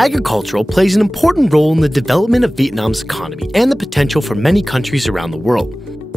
Agricultural plays an important role in the development of Vietnam's economy and the potential for many countries around the world.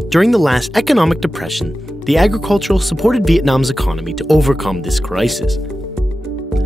During the last economic depression, the agricultural supported Vietnam's economy to overcome this crisis.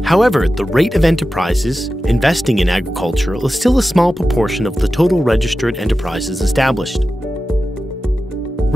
However, the rate of enterprises investing in agriculture is still a small proportion of the total registered enterprises established.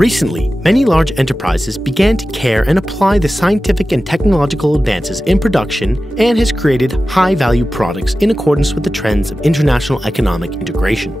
Recently, many large enterprises began to care and apply the scientific and technological advances in production and has created high-value products in accordance with the trends of international economic integration.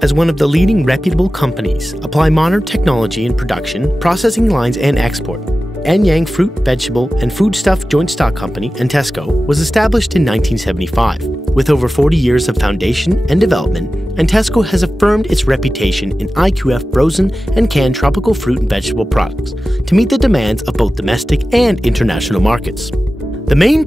As one of the leading reputable companies, apply modern technology in production, processing lines, and export. An Giang Fruit, Vegetable, and Foodstuff Joint Stock Company, Antesco, was established in 1975. With over 40 years of foundation and development, Antesco has affirmed its reputation in IQF frozen and canned tropical fruit and vegetable products to meet the demands of both domestic and international markets. The main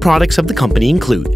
products of the company include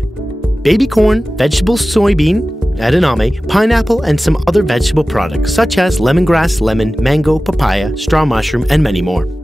baby corn, vegetable soybean, edamame, pineapple, and some other vegetable products such as lemongrass, lemon, mango, papaya, straw mushroom, and many more.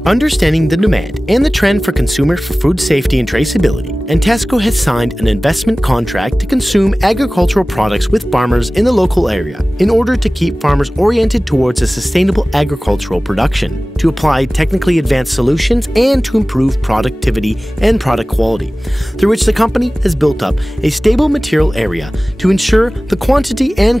Understanding the demand and the trend for consumers for food safety and traceability, Antesco has signed an investment contract to consume agricultural products with farmers in the local area in order to keep farmers oriented towards a sustainable agricultural production, to apply technically advanced solutions, and to improve productivity and product quality, through which the company has built up a stable material area to ensure the quantity and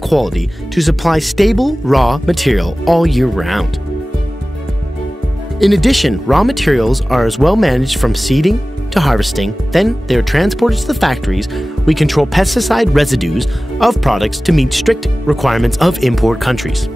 quality to supply stable raw material all year round. In addition, raw materials are as well managed from seeding to harvesting, then they are transported to the factories. We control pesticide residues of products to meet strict requirements of import countries.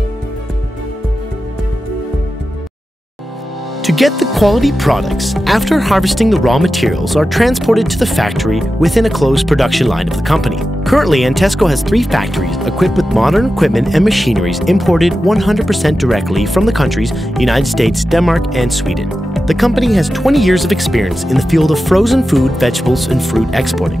To get the quality products, after harvesting the raw materials are transported to the factory within a closed production line of the company. Currently, Antesco has three factories equipped with modern equipment and machineries imported 100% directly from the countries United States, Denmark, and Sweden. The company has 20 years of experience in the field of frozen food, vegetables, and fruit exporting.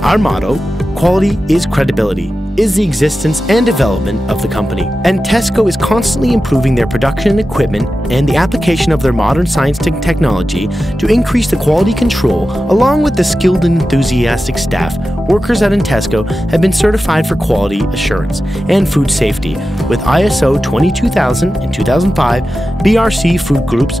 Our motto, quality is credibility, is the existence and development of the company. Antesco is constantly improving their production and equipment and the application of their modern science and technology to increase the quality control, along with the skilled and enthusiastic staff. Workers at Antesco have been certified for quality assurance and food safety with ISO 22000 in 2005, BRC Food Groups,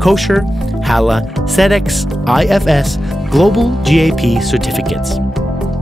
Kosher, Halal, SEDEX, IFS, Global GAP certificates.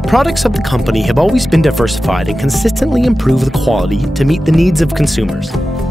Products of the company have always been diversified and consistently improve the quality to meet the needs of consumers.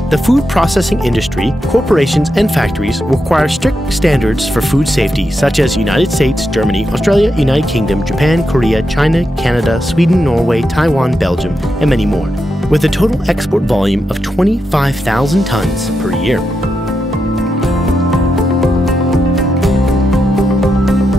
The food processing industry, corporations, and factories require strict standards for food safety, such as United States, Germany, Australia, United Kingdom, Japan, Korea, China, Canada, Sweden, Norway, Taiwan, Belgium, and many more, with a total export volume of 25,000 tons per year.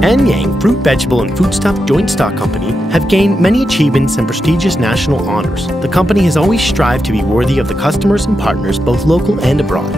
An Giang Fruit, Vegetable, and Foodstuff Joint Stock Company have gained many achievements and prestigious national honors. The company has always strived to be worthy of the customers and partners, both local and abroad.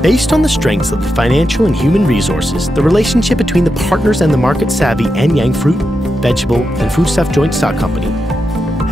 Based on the strengths of the financial and human resources, the relationship between the partners and the market savvy An Giang Fruit, Vegetable, and Foodstuff Joint Stock Company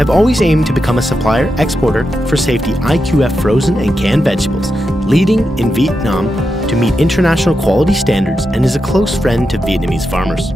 have always aimed to become a supplier exporter for safety IQF frozen and canned vegetables, leading in Vietnam to meet international quality standards and is a close friend to Vietnamese farmers.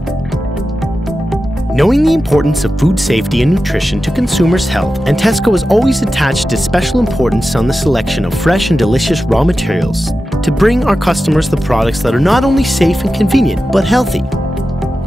Knowing the importance of food safety and nutrition to consumers' health, Antesco has always attached a special importance on the selection of fresh and delicious raw materials to bring our customers the products that are not only safe and convenient, but healthy.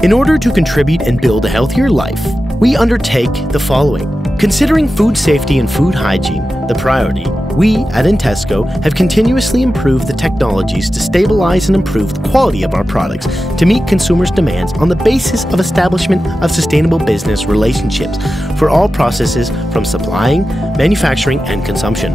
In order to contribute and build a healthier life, we undertake the following. Considering food safety and food hygiene the priority, we at Antesco have continuously improved the technologies to stabilize and improve the quality of our products to meet consumers' demands on the basis of establishment of sustainable business relationships for all processes from supplying, manufacturing, and consumption.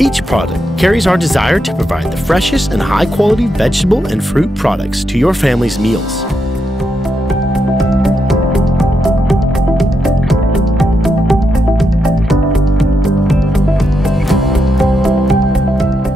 Each product carries our desire to provide the freshest and high quality vegetable and fruit products to your family's meals.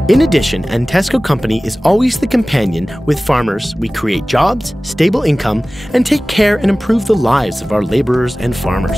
In addition, Antesco Company is always the companion with farmers. We create jobs, stable income, and take care and improve the lives of our laborers and farmers.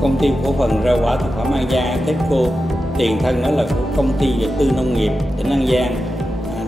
Công ty cổ phần rau quả thực phẩm An Giang Tesco tiền thân đó là của công ty vật tư nông nghiệp tỉnh An Giang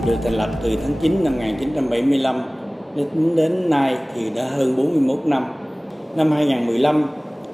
được thành lập từ tháng 9 năm 1975 đến đến nay thì đã hơn 41 năm. Năm 2015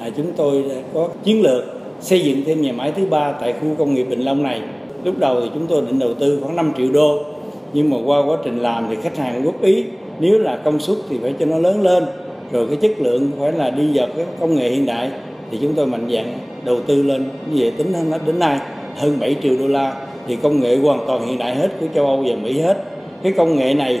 à, chúng tôi đã có chiến lược xây dựng thêm nhà máy thứ ba tại khu công nghiệp Bình Long này. Lúc đầu thì chúng tôi định đầu tư khoảng 5 triệu đô nhưng mà qua quá trình làm thì khách hàng góp ý nếu là công suất thì phải cho nó lớn lên rồi cái chất lượng phải là đi vào cái công nghệ hiện đại thì chúng tôi mạnh dạn đầu tư lên như vậy tính đến nay hơn 7 triệu đô la thì công nghệ hoàn toàn hiện đại hết của châu Âu và Mỹ hết. Cái công nghệ này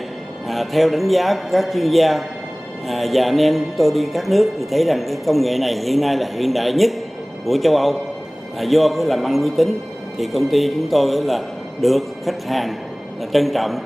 à, theo đánh giá của các chuyên gia à, và anh em tôi đi các nước thì thấy rằng cái công nghệ này hiện nay là hiện đại nhất của châu Âu. À, do cái làm ăn uy tín thì công ty chúng tôi là được khách hàng là trân trọng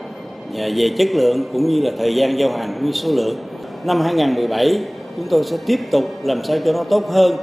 à, về chất lượng cũng như là thời gian giao hàng cũng như số lượng. Năm 2017 chúng tôi sẽ tiếp tục làm sao cho nó tốt hơn.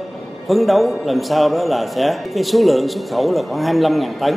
Phấn đấu làm sao đó là sẽ cái số lượng xuất khẩu là khoảng 25.000 tấn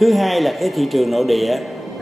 thứ hai là cái thị trường nội địa.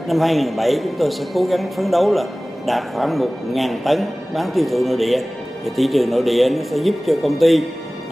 Năm 2007 chúng tôi sẽ cố gắng phấn đấu là đạt khoảng 1.000 tấn bán tiêu thụ nội địa. Thì thị trường nội địa nó sẽ giúp cho công ty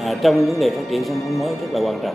à, trong vấn đề phát triển sản phẩm mới rất là quan trọng.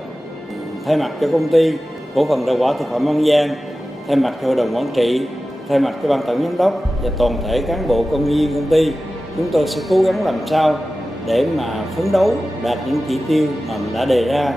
Thay mặt cho công ty cổ phần rau quả thực phẩm An Giang thay mặt cho hội đồng quản trị thay mặt cho ban tổng giám đốc và toàn thể cán bộ công nhân công ty chúng tôi sẽ cố gắng làm sao để mà phấn đấu đạt những chỉ tiêu mà mình đã đề ra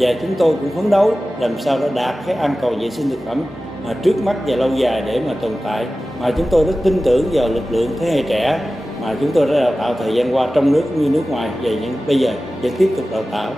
và chúng tôi cũng phấn đấu làm sao để đạt cái an toàn vệ sinh thực phẩm mà trước mắt và lâu dài để mà tồn tại. Mà chúng tôi rất tin tưởng vào lực lượng thế hệ trẻ mà chúng tôi đã đào tạo thời gian qua trong nước cũng như nước ngoài và những bây giờ vẫn tiếp tục đào tạo.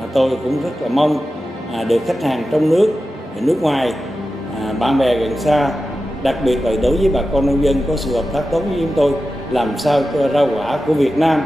Mà tôi cũng rất là mong à, được khách hàng trong nước và nước ngoài à, bạn bè gần xa đặc biệt là đối với bà con nông dân có sự hợp tác tốt với chúng tôi làm sao cho rau quả của Việt Nam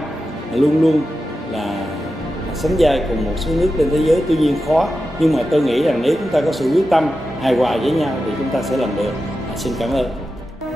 luôn luôn là sánh vai cùng một số nước trên thế giới. Tuy nhiên khó nhưng mà tôi nghĩ rằng nếu chúng ta có sự quyết tâm hài hòa với nhau thì chúng ta sẽ làm được. À, xin cảm ơn.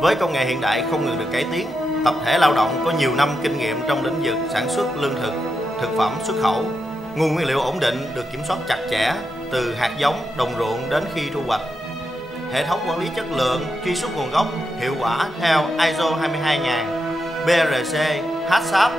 Với công nghệ hiện đại không ngừng được cải tiến tập thể lao động có nhiều năm kinh nghiệm trong lĩnh vực sản xuất lương thực thực phẩm xuất khẩu nguồn nguyên liệu ổn định được kiểm soát chặt chẽ từ hạt giống đồng ruộng đến khi thu hoạch. Hệ thống quản lý chất lượng truy xuất nguồn gốc hiệu quả theo ISO 22000 BRC HACCP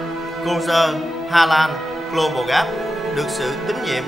Kosher Hà Lan Global Gap được sự tín nhiệm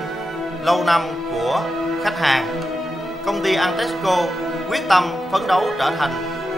lâu năm của khách hàng. Công ty Antesco quyết tâm phấn đấu trở thành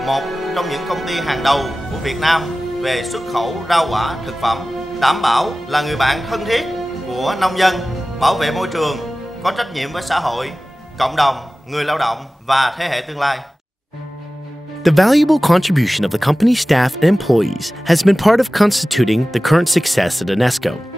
một trong những công ty hàng đầu của Việt Nam về xuất khẩu rau quả thực phẩm, đảm bảo là người bạn thân thiết của nông dân, bảo vệ môi trường, có trách nhiệm với xã hội, cộng đồng, người lao động và thế hệ tương lai. The valuable contribution of the company staff and employees has been part of constituting the current success at UNESCO.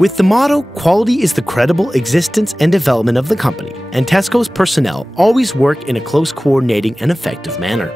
With the motto, quality is the credible existence and development of the company, Antesco's personnel always work in a close coordinating and effective manner.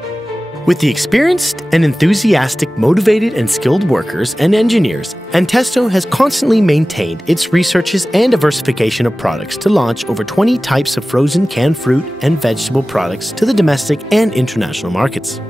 With the experienced and enthusiastic, motivated, and skilled workers and engineers, Antesco has constantly maintained its researches and diversification of products to launch over 20 types of frozen canned fruit and vegetable products to the domestic and international markets.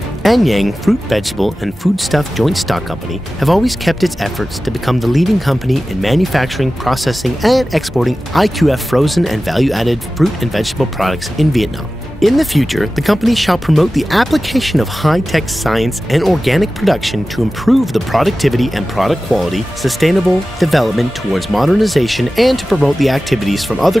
An Giang Fruit, Vegetable, and Foodstuff Joint Stock Company have always kept its efforts to become the leading company in manufacturing, processing, and exporting IQF frozen and value added fruit and vegetable products in Vietnam. In the future, the company shall promote the application of high tech science and organic production to improve the productivity and product quality, sustainable development towards modernization, and to promote the activities from other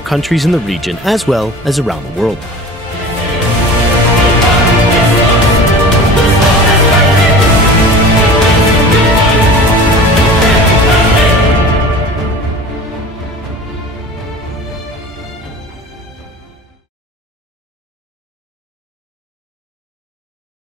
countries in the region as well as around the world.